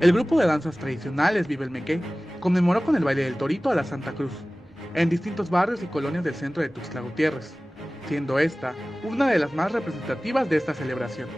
El grupo de danzas tradicionales Vive el Meque conmemoró con el baile del torito a la Santa Cruz, en distintos barrios y colonias del centro de Tuxtla Gutiérrez, siendo esta una de las más representativas de esta celebración.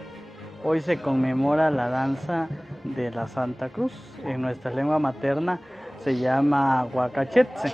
Hoy se conmemora la danza de la Santa Cruz. En nuestra lengua materna se llama Huacachetze.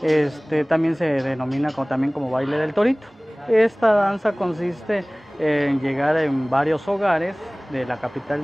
Este, también se denomina como, también como baile del torito. Esta danza consiste en llegar en varios hogares de la capital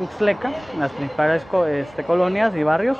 Tuxtleca, las principales este, colonias y barrios,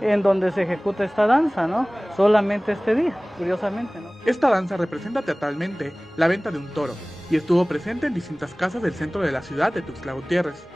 en donde se ejecuta esta danza, ¿no? Solamente este día, curiosamente, ¿no? Esta danza representa teatralmente la venta de un toro y estuvo presente en distintas casas del centro de la ciudad de Tuxtla Gutiérrez.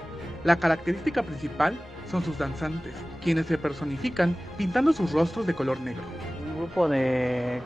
La característica principal son sus danzantes, quienes se personifican pintando sus rostros de color negro. Un grupo de,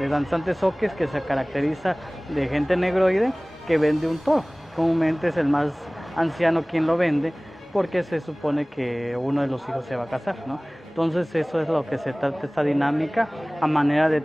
de danzantes soques que se caracteriza de gente negroide que vende un toro. Comúnmente es el más anciano quien lo vende porque se supone que uno de los hijos se va a casar, ¿no? Entonces eso es lo que se trata esta dinámica a manera de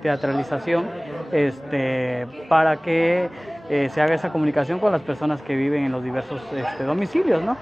teatralización este, para que eh, se haga esa comunicación con las personas que viven en los diversos este, domicilios, ¿no?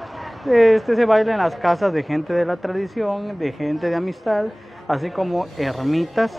Este se baila en las casas de gente de la tradición, de gente de amistad, así como ermitas,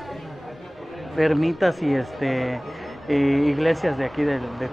ermitas y este, iglesias de aquí de, de.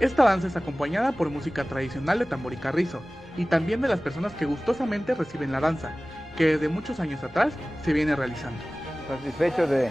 Esta danza es acompañada por música tradicional de tambor y carrizo, y también de las personas que gustosamente reciben la danza, que desde muchos años atrás se viene realizando. Satisfecho de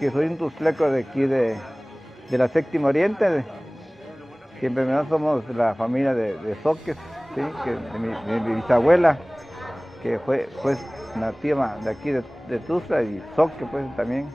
que soy un tuxtleco de aquí de, la Séptima Oriente, que en verdad somos la familia de, Soques, ¿sí? que, de, mi, bisabuela, que fue, fue nativa de aquí de, de Tuzla y Soque pues también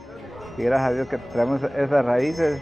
y gracias a Dios que traemos esas raíces,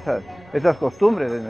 esas, costumbres de,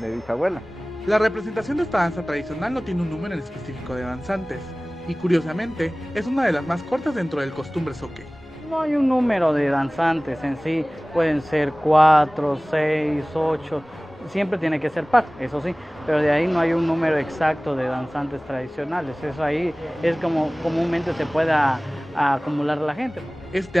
mi bisabuela. La representación de esta danza tradicional no tiene un número en específico de danzantes, y curiosamente es una de las más cortas dentro del costumbre soque. No hay un número de danzantes en sí, pueden ser cuatro, seis, ocho, siempre tiene que ser par, eso sí, pero de ahí no hay un número exacto de danzantes tradicionales, eso ahí es como comúnmente se pueda acumular la gente. Este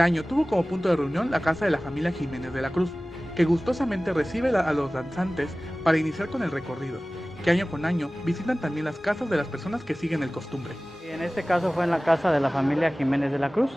año tuvo como punto de reunión la casa de la familia Jiménez de la Cruz, que gustosamente recibe a los danzantes para iniciar con el recorrido, que año con año visitan también las casas de las personas que siguen el costumbre. En este caso fue en la casa de la familia Jiménez de la Cruz,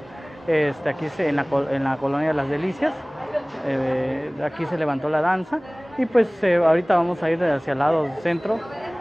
este, aquí en, la, en la colonia de Las Delicias, eh, aquí se levantó la danza y pues eh, ahorita vamos a ir hacia el lado centro,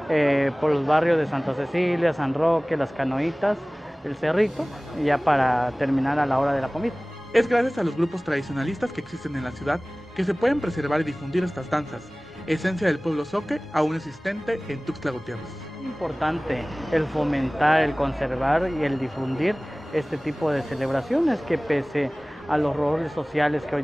eh, por los barrios de Santa Cecilia, San Roque, Las Canoitas, El Cerrito, ya para terminar a la hora de la comida. Es gracias a los grupos tradicionalistas que existen en la ciudad que se pueden preservar y difundir estas danzas, esencia del pueblo soque aún existente en Tuxtla Gutiérrez. Es importante el fomentar, el conservar y el difundir este tipo de celebraciones que pese a los roles sociales que hoy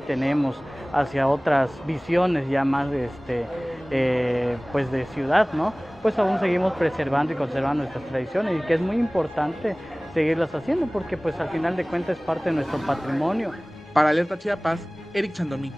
tenemos, hacia otras visiones ya más de, este, eh, pues de ciudad, ¿no? Pues aún seguimos preservando y conservando nuestras tradiciones y que es muy importante seguirlas haciendo porque pues al final de cuentas es parte de nuestro patrimonio. Para Alerta Chiapas, Eric Chandomí.